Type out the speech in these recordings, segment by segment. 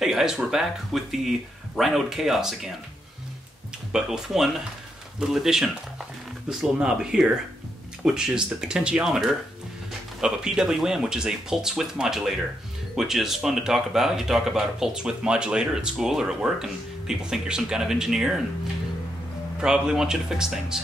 Hey guys, we're back with the Rhino Khaos again, but with one little addition. This little knob here, which is the potentiometer of a PWM, which is a pulse width modulator, which is fun to talk about. You talk about a pulse width modulator at school or at work, and people think you're some kind of engineer and probably want you to fix things.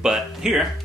But here,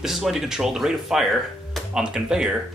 this is going to control the rate of fire on the conveyor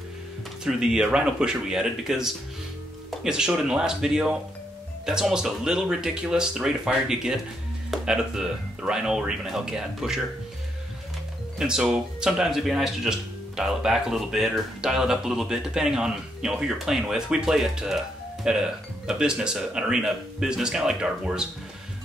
through the uh, Rhino pusher we added because, as I showed in the last video, that's almost a little ridiculous, the rate of fire you get out of the, the Rhino or even a Hellcat pusher. And so sometimes it'd be nice to just dial it back a little bit or dial it up a little bit depending on you know who you're playing with. We play at, uh, at a, a business, a, an arena business, kind of like Dart Wars.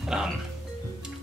Um,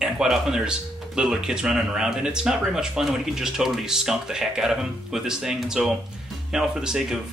and quite often there's littler kids running around, and it's not very much fun when you can just totally skunk the heck out of them with this thing. And so, you know, for the sake of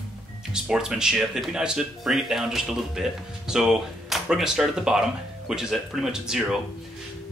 sportsmanship, it'd be nice to bring it down just a little bit. So we're going to start at the bottom, which is at pretty much at zero,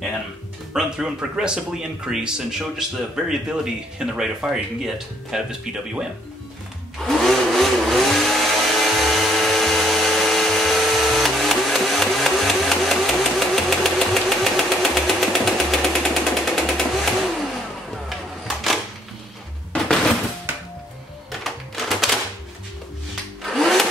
and run through and progressively increase and show just the variability in the rate of fire you can get out of this PWM.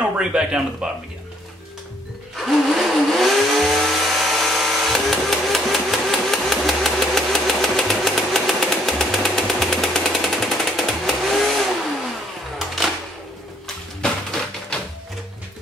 And we'll bring it back down to the bottom again.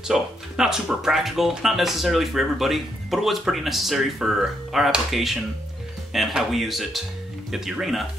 So, not super practical, not necessarily for everybody, but it was pretty necessary for our application and how we use it at the arena.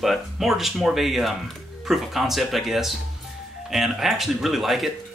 But more, just more of a um, proof of concept, I guess. And I actually really like it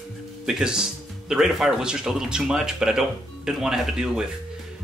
because the rate of fire was just a little too much, but I don't didn't want to have to deal with,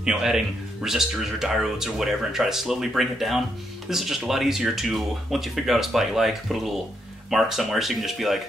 you know, adding resistors or diodes or whatever and try to slowly bring it down. This is just a lot easier to, once you figure out a spot you like, put a little mark somewhere so you can just be like,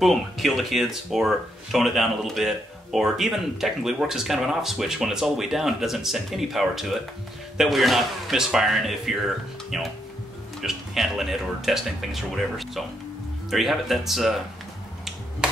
boom, kill the kids, or tone it down a little bit, or even technically works as kind of an off switch. When it's all the way down, it doesn't send any power to it. That way you're not misfiring if you're, you know, just handling it or testing things or whatever. So there you have it. That's uh,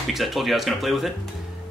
because I told you I was going to play with it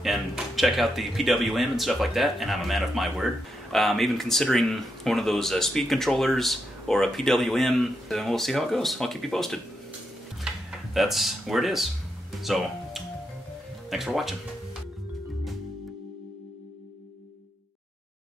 and check out the PWM and stuff like that, and I'm a man of my word. Um, even considering one of those uh, speed controllers or a PWM, then we'll see how it goes. I'll keep you posted. That's where it is. So, thanks for watching.